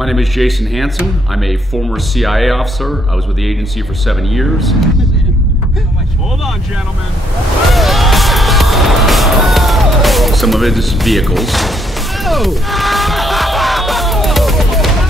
My name is Jason Hanson. I'm a former CIA officer. I was with the agency for seven years. Hold on, gentlemen. Some of it is vehicles.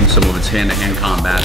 And some of it's hand-to-hand combat.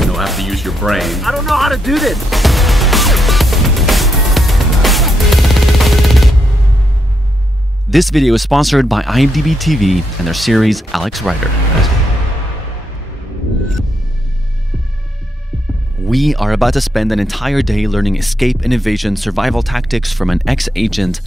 You know, have to use your brain. I don't know how to do this. This video is sponsored by IMDb TV and their series Alex Rider. We are about to spend an entire day learning escape and evasion survival tactics from an ex agent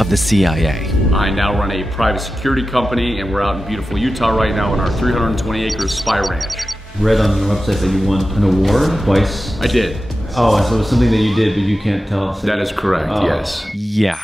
of the CIA. I now run a private security company, and we're out in beautiful Utah right now in our 320 acre spy ranch. read on your website that you won an award twice. I did. Oh, so it was something that you did, but you can't tell us. That is correct, Oh. yes. Yeah,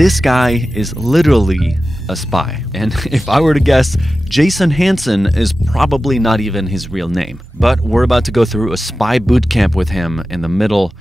this guy is literally a spy. And if I were to guess, Jason Hanson is probably not even his real name. But we're about to go through a spy boot camp with him in the middle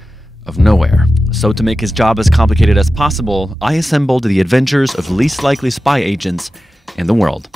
of nowhere. So, to make his job as complicated as possible, I assembled the adventures of least likely spy agents in the world.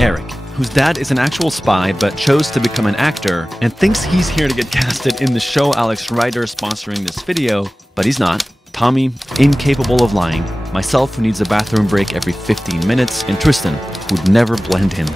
Eric, whose dad is an actual spy but chose to become an actor and thinks he's here to get casted in the show Alex Rider sponsoring this video, but he's not. Tommy, incapable of lying. Myself, who needs a bathroom break every 15 minutes. And Tristan, who'd never blend in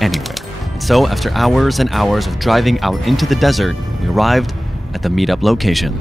anywhere. And so, after hours and hours of driving out into the desert, we arrived at the meetup location.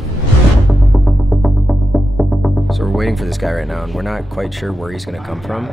So we're waiting for this guy right now, and we're not quite sure where he's gonna come from.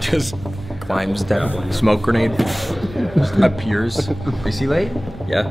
Just climbs down, smoke grenade, appears. Is he late? Yeah.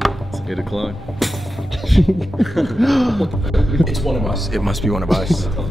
It's 8 o'clock. It's one of us. It must be one of us. oh,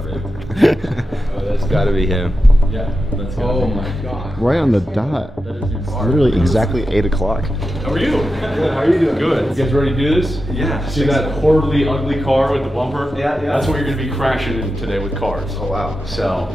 That's gotta be him. Yeah. That's Oh my god. Right on the dot. It's literally exactly 8 o'clock. How are you? Good. How are you doing? Good. You guys ready to do this? Yeah. See that horribly ugly car with the bumper? Yeah, yeah. That's what you're going to be crashing in today with cars. Oh, wow. So,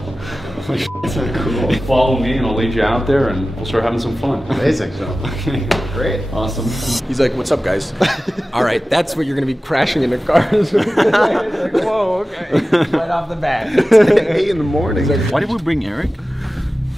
cool. follow me and I'll lead you out there and we'll start having some fun. Amazing. Okay. Great. Awesome. He's like, "What's up, guys?" All right, that's what you're gonna be crashing into cars. like, Whoa, okay. Right off the bat. 8 in the morning. Why did we bring Eric?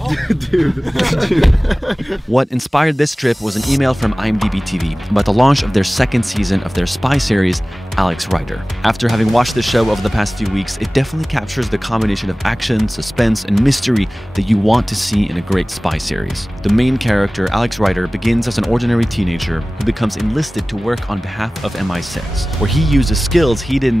What inspired this trip was an email from IMDb TV about the launch of their second season of their spy series, Alex Rider. After having watched the show over the past few weeks, it definitely captures the combination of action, suspense, and mystery that you want to see in a great spy series. The main character, Alex Rider, begins as an ordinary teenager who becomes enlisted to work on behalf of MI6, where he uses skills he didn't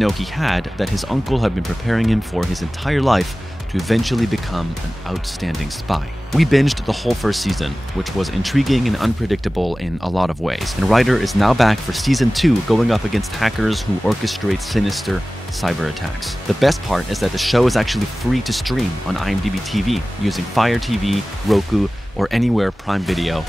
know he had that his uncle had been preparing him for his entire life to eventually become an outstanding spy. We binged the whole first season, which was intriguing and unpredictable in a lot of ways. And Rider is now back for season 2, going up against hackers who orchestrate sinister cyber attacks. The best part is that the show is actually free to stream on IMDb TV using Fire TV, Roku, or anywhere Prime Video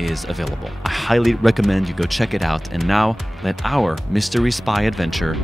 is available. I highly recommend you go check it out. And now, let our mystery spy adventure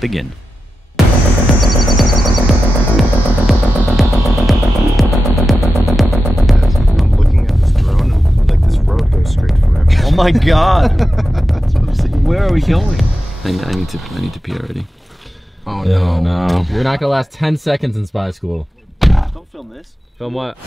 begin. My god! Where are we going? I, I need to. I need to pee already. Oh no. no. You're not gonna last 10 seconds in spy school. Don't film this. Film what? Is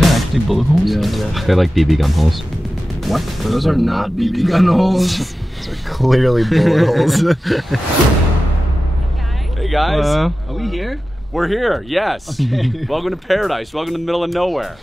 that actually bullet holes? Yeah. yeah. They're like BB gun holes. What? Those are not BB gun holes. Those are clearly bullet holes. Hey guys. Are we here? We're here, yes. Welcome to paradise. Welcome to the middle of nowhere.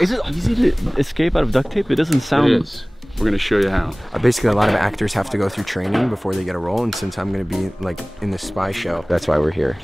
Is it easy to escape out of duct tape? It doesn't sound. It is. We're going to show you how. Uh, basically, a lot of actors have to go through training before they get a role, and since I'm gonna be like in this spy show, that's why we're here.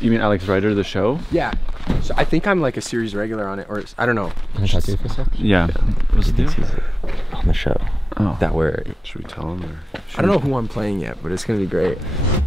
You mean Alex Rider, the show? Yeah. So I think I'm like a series regular on it, or I don't know. Can I talk to you for a sec? Yeah. What's the deal? On the show. Oh. That we're. Should we tell them? Or? I don't know who I'm playing yet, but it's gonna be great.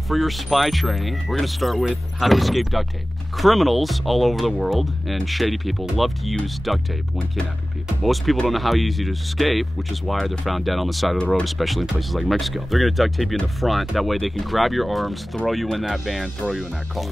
For your spy training, we're going to start with how to escape duct tape. Criminals all over the world and shady people love to use duct tape when kidnapping people. Most people don't know how easy to escape, which is why they're found dead on the side of the road, especially in places like Mexico. They're going to duct tape you in the front. That way they can grab your arms, throw you in that van, throw you in that car.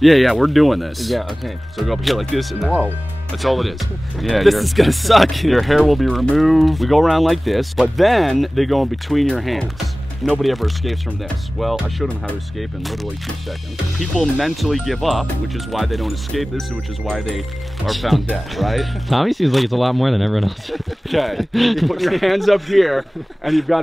Yeah, yeah, we're doing this. Yeah. Okay. So go up here like this and Whoa. That's all it is. Yeah. This is gonna suck. Your hair will be removed. We go around like this, but then they go in between your hands. nobody ever escapes from this. Well, I showed them how to escape in literally two seconds. People mentally give up, which is why they don't escape this, which is why they are found dead, right? Tommy seems like it's a lot more than everyone else. Okay, you put your hands up here, and you've got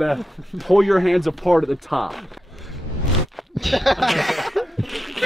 to pull your hands apart at the top.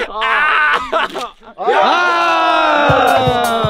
Ah! Ah!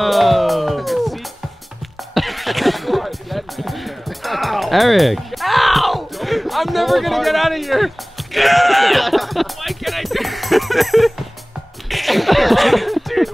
Eric. Ow! I'm never gonna get out of here. Why can't I do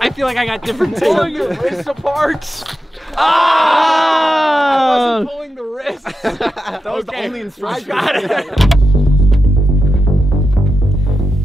I feel like I got different pulling your wrists apart? Ah! pulling the wrist. that was the only instruction. I got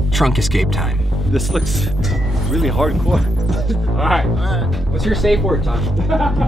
it. Trunk escape time. This looks really hardcore. All right. What's your safe word, Tom?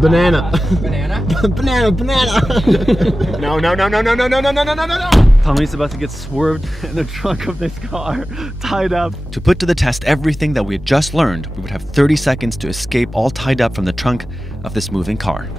Banana. Banana? banana, banana. no, no, no, no, no, no, no, no, no, no, no, no. Tommy's about to get swerved in the trunk of this car, tied up. To put to the test everything that we had just learned, we would have 30 seconds to escape all tied up from the trunk of this moving car.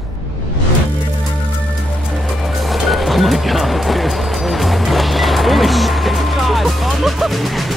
Oh my god, dude. Holy shit. God. Oh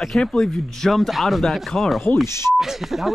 I can't believe you jumped out of that car. Holy shit.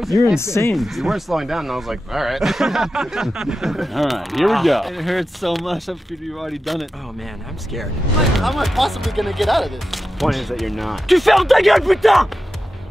You're insane. You weren't slowing down, and I was like, all right. All right, here we go. It hurts so much after you've already done it. Oh man, I'm scared. How am I possibly gonna get out of this? Point is that you're not. Tu fermes ta gueule, putain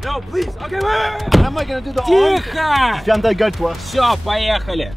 No, please. Okay, wait, wait, wait. How am I gonna do the arm? Тихо! Ferme ta gueule, toi. Все, поехали.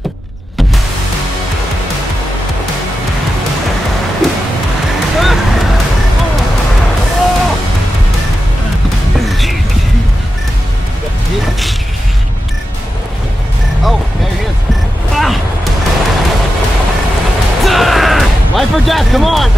Life or death, come on.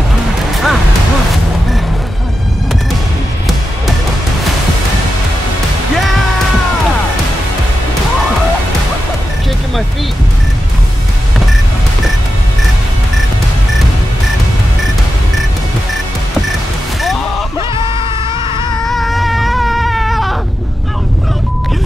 Yeah! Kicking my feet. Oh,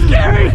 Scary!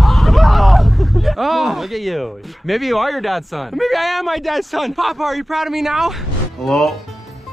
Oh, look at you. Maybe you are your dad's son. Maybe I am my dad's son. Papa, are you proud of me now? Hello,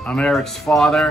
I'm Eric's father.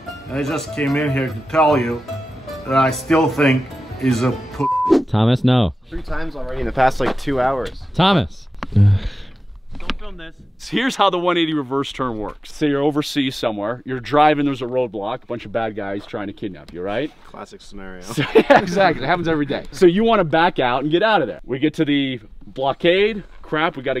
and I just came in here to tell you that I still think he's a p- Thomas, no. Three times already in the past like two hours. Thomas. Don't film this. So here's how the 180 reverse turn works. Say you're overseas somewhere, you're driving, there's a roadblock, a bunch of bad guys trying to kidnap you, right? Classic scenario. yeah, exactly. It happens every day. So you want to back out and get out of there. We get to the blockade. Crap, we got to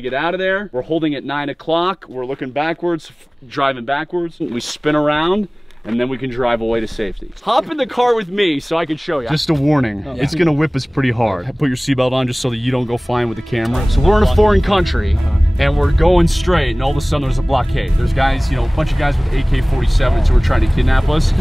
get out of there. We're holding at nine o'clock. We're looking backwards, driving backwards. We spin around. And then we can drive away to safety. Hop in the car with me so I can show you. Just a warning, it's gonna whip us pretty hard. Put your seatbelt on just so that you don't go flying with the camera. So we're in a foreign country uh-huh. and we're going straight and all of a sudden there's a blockade. There's guys, you know, a bunch of guys with AK-47s who are trying to kidnap us.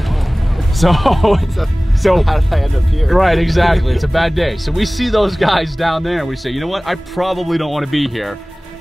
So, so How did I end up here? Right, exactly. It's a bad day. So we see those guys down there and we say, you know what? I probably don't want to be here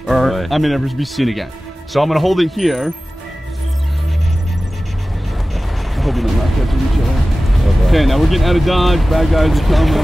or Boy. I'm gonna never be seen again. So I'm gonna hold it here. I hope we don't knock each other. Oh, okay, now we're getting out of Dodge. Bad guys are coming.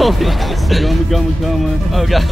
Coming, coming, coming. Oh, God.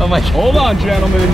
Oh, my God. Hold on, gentlemen.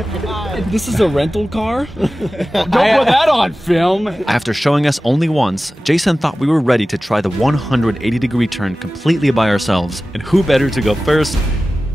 This is a rental car? Don't put uh, that on film. After showing us only once, Jason thought we were ready to try the 180 degree turn completely by ourselves, and who better to go first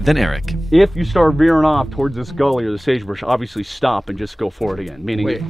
than Eric? If you start veering off towards this gully or the sagebrush, obviously stop and just go forward again. Meaning, Wait.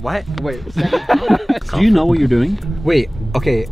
What? Wait. Do you know what you're doing? Wait. Okay.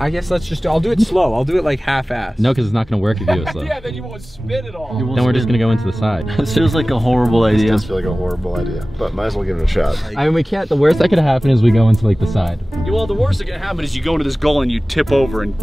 I guess let's just do. I'll do it slow. I'll do it like half-ass. No, because it's not gonna work if you do it slow. Yeah, then you won't spin it all. Then we're just gonna go into the side. This feels like a horrible It idea. does feel like a horrible idea, but might as well give it a shot. I mean, we can't. The worst that could happen is we go into like the side. Yeah, Well, the worst that can happen is you go into this goal and you tip over and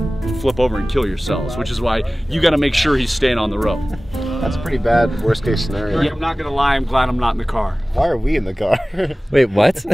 flip over and kill yourselves, which is why you got to make sure he's staying on the road. That's a pretty bad worst case scenario. I'm not gonna lie, I'm glad I'm not in the car. Why are we in the car? Wait, what?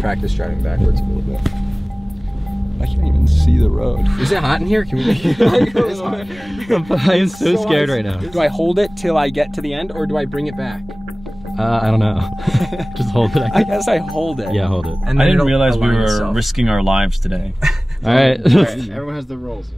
practice driving backwards a little bit. I can't even see the road. Is it hot in here? Can we? I am so scared right now. Do I hold it till I get to the end, or do I bring it back? Uh, I don't know. just hold it. I guess I hold it. Yeah, hold it. And I didn't realize we were itself. risking our lives today. All right. Everyone has the rolls.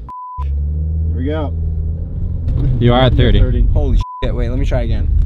Here we go. you are at 30. Holy shit! Wait, let me try again.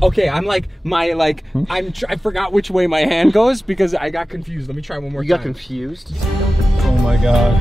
Okay, I'm like my like hmm? I'm tr- I forgot which way my hand goes because I got confused. Let me try one more You got confused? Oh my god.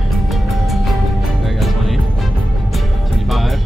I got 20. 25.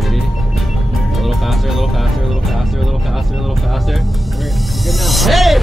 30. A little faster, a little faster, a little faster, a little faster, a little faster. Good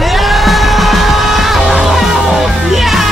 now. Oh, oh, oh.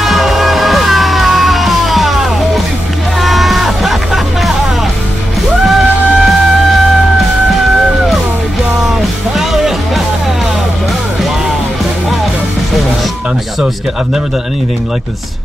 I'm so scared. I've never done anything like this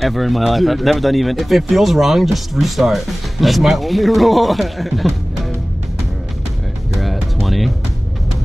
ever in my life. I've never done even. If it feels wrong, just restart. That's my only rule. You're at 20.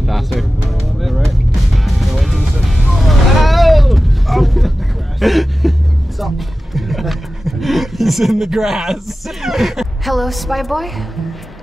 Faster. He's in the grass. Hello, Spy Boy.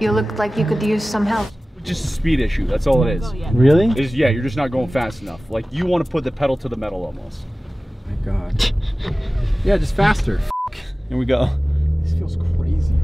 You look like you could use some help. Just a speed issue. That's all it is. Really? Is yeah, you're just not going fast enough. Like you want to put the pedal to the metal almost. my god. Yeah, just faster. Here we go. This feels crazy.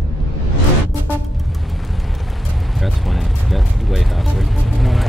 You're at 20. Get way faster. No, not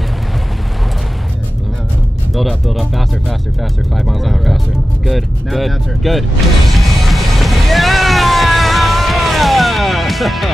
yet. Build up, build up, faster, faster, faster. Five miles an hour faster. Good, Now- good, now turn. good.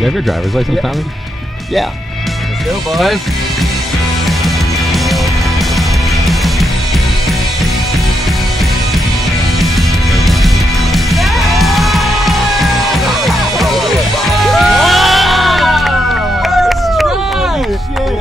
You have your driver's license, Tommy? Yeah. Let's go, boys.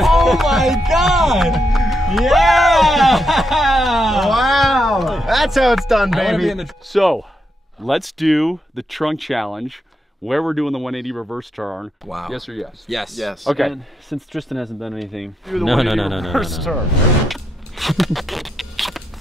Oh my god! Yeah! Wow! That's how it's done, I want to be baby. So, let's do the trunk challenge where we're doing the 180 reverse turn. Wow. Yes or yes? Yes. Yes. Okay. And since Tristan hasn't done anything. Do the No, no, 180 no, no, no, no, reverse no.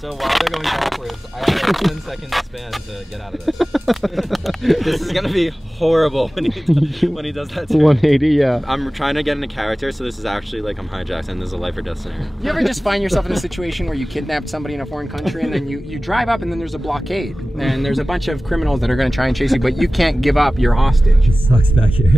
turn. So while they're going backwards, I have a 10 second span to get out of this. this is gonna be horrible when he when he does that. turn. 180, yeah. I'm trying to get into character, so this is actually like I'm hijacked and this is a life or death scenario. You ever just find yourself in a situation where you kidnapped somebody in a foreign country and then you, you drive up and then there's a blockade and there's a bunch of criminals that are gonna try and chase you, but you can't give up your hostage. Sucks back here.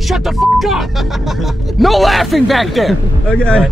Shut the fuck up! no laughing back there! Okay.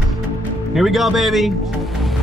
Here we go, baby.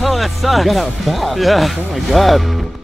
Oh, that sucks. got out fast. Yeah. Oh my god.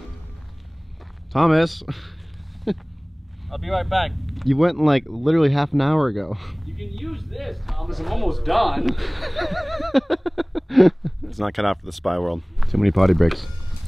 Thomas, I'll be right back. you went like literally half an hour ago. You can use this, Thomas. I'm almost done. It's not cut out for the spy world. Too many potty breaks.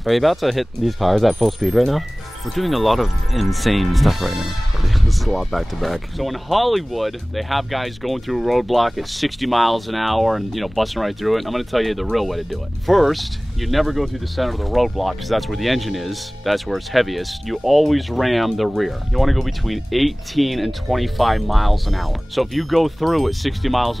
Are you about to hit these cars at full speed right now? We're doing a lot of insane stuff right now. This is a lot back to back. So in Hollywood, they have guys going through a roadblock at 60 miles an hour and you know busting right through it. And I'm going to tell you the real way to do it. First, you never go through the center of the roadblock because that's where the engine is. That's where it's heaviest. You always ram the rear. You want to go between 18 and 25 miles an hour. So if you go through at 60 miles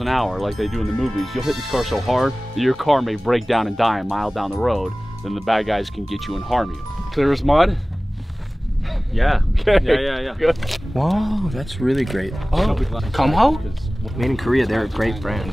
an hour like they do in the movies, you'll hit this car so hard that your car may break down and die a mile down the road. Then the bad guys can get you and harm you. Clear as mud. Yeah. Okay. Yeah, yeah, yeah. Good. Whoa, that's really great. Oh, Kumho? Made in Korea, they're a great brand.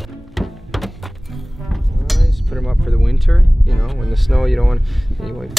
Nice, put them up for the winter. You know, when the snow, you don't want. Anyway,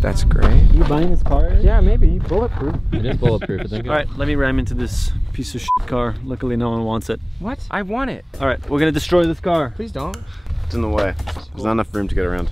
that's great. You buying this car? Yeah, maybe bulletproof. It is bulletproof. I think. All right, let me ram into this piece of shit car. Luckily, no one wants it. What? I want it. All right, we're gonna destroy this car. Please don't. It's in the way. There's not enough room to get around.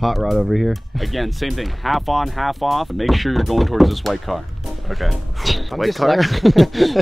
Hot rod over here. Again, same thing. Half on, half off. And make sure you're going towards this white car. Okay. white car?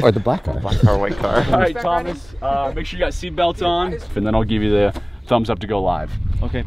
or the black car. Black car, white car. All right, Thomas. Uh, make sure you got seatbelts on, and then I'll give you the thumbs up to go live. Okay.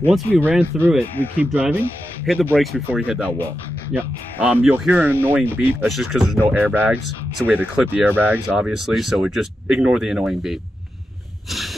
Once we ran through it, we keep driving. Hit the brakes before you hit that wall. Yeah. Um, you'll hear an annoying beep. That's just because there's no airbags. So we had to clip the airbags, obviously. So we just ignore the annoying beep.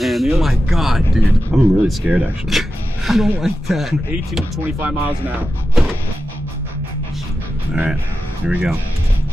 And the Oh my god, dude. I'm really scared actually. I don't like that. 18 to 25 miles an hour. All right, here we go.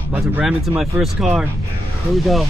About to ram into my first car. Here we go.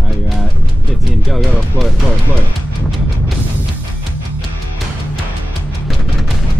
Alright, you're at 15. Go, go, floor it, floor it, floor it.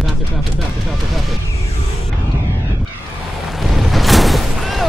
Faster, faster, faster, faster, faster.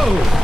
Beautiful.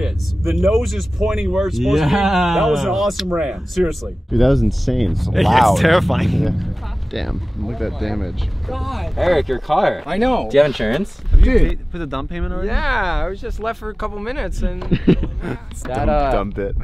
Is. The nose is pointing where it's supposed to be. Yeah. That was an awesome ram. Seriously. Dude, that was insane. It's It's loud. terrifying. Damn, look at that damage. God. Eric, your car. I know. Do you have insurance? Have you paid, put the down payment already? Yeah, I was just left for a couple minutes and That, uh, Dump it.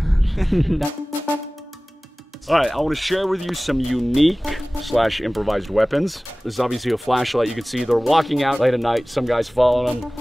All right, I want to share with you some unique slash improvised weapons. This is obviously a flashlight. You can see they're walking out late at night. Some guys following them.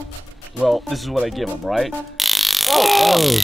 Well, this is what I give them, right? Holy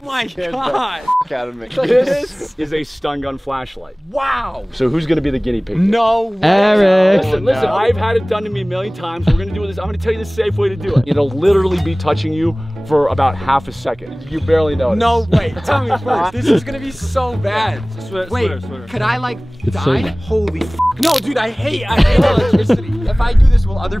My God. Out of me. This is a stun gun flashlight. wow. So who's gonna be the guinea pig? No way. Eric. Listen, listen, I've had it done to me a million times. We're gonna do this. I'm gonna tell you the safe way to do it. It'll literally be touching you for about half a second. You barely notice. No, wait. Tell me first. This is gonna be so bad. Swear, Wait, swear, swear. could I like It's so die? bad. Holy f No, dude, I hate, I hate electricity. if I do this, will other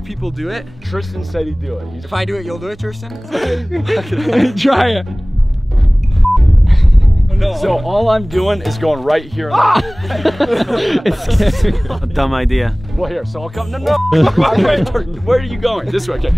people do it? Tristan said he'd do it. He's If I do it, you'll do it, Tristan? Try it. Oh, no. So all I'm doing is going right here. Ah! It's scary. A dumb idea. Well, here. So I'll come. No, no. Wait, Where are you going? This way. Okay.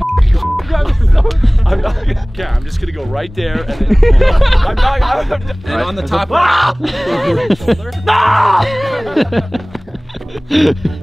I'm not. Okay. I'm just gonna go right there, and then I'm not. I'm, And on the top. Ah!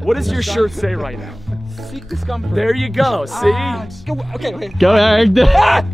what does your shirt say right now? Seek discomfort. There you go. Ah, see? Ah, go, okay, wait. Go, Eric.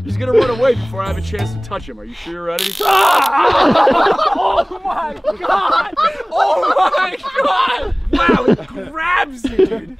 He's ah! gonna run away before I have a chance to touch him. Are you sure you're ready? Oh my god! Oh my god! Wow, it grabs you, dude.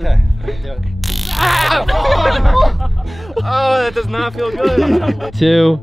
Oh, that does not feel good. Two,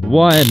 one.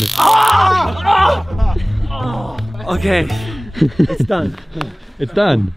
Okay. it's done. It's done.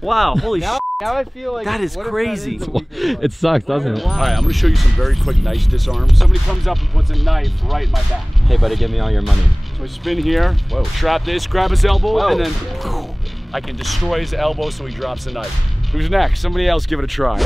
Wow, holy shit. Now I feel like That is crazy. is a weekend club? It sucks, doesn't it? All right. I'm gonna show you some very quick, nice disarms. Somebody comes up and puts a knife right in my back. Hey, buddy, give me all your money. So I spin here, Whoa. strap this, grab his elbow, and then I can destroy his elbow so he drops the knife. Who's next? Somebody else give it a try.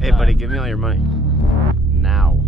Hey, buddy, give me all your money. Now.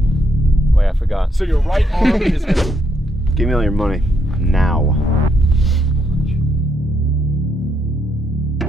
Wait, I forgot. So your right arm is gonna Give me all your money. Now. I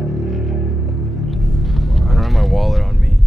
don't have my wallet on me.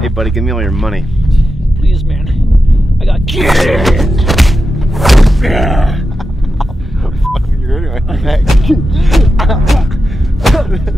Hey, buddy, give me all your money. Please, man. I got You're hurting my neck.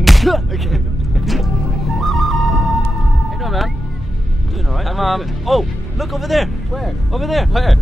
How you doing, man? Doing all right. Hi, Mom. Oh, look over there. Where? Over there. Where?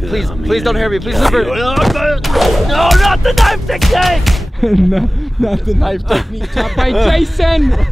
Please, please don't hurt me. Please, Liver. No, not the knife technique! not, not the knife technique taught by Jason. Not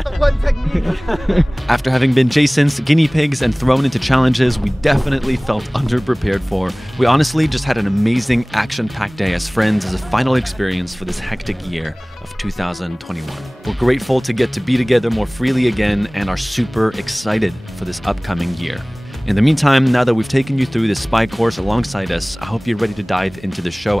the one technique. After having been Jason's guinea pigs and thrown into challenges we definitely felt underprepared for, we honestly just had an amazing action packed day as friends as a final experience for this hectic year of 2021. We're grateful to get to be together more freely again and are super excited for this upcoming year. In the meantime, now that we've taken you through this spy course alongside us, I hope you're ready to dive into the show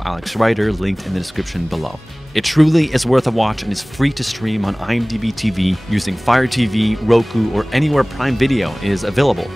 Alex Rider, linked in the description below. It truly is worth a watch and is free to stream on IMDb TV using Fire TV, Roku, or anywhere Prime Video is available.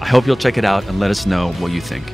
I hope you'll check it out and let us know what you think.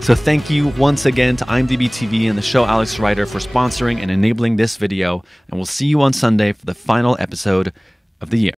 So thank you once again to IMDb TV and the show Alex Rider for sponsoring and enabling this video, and we'll see you on Sunday for the final episode of the year.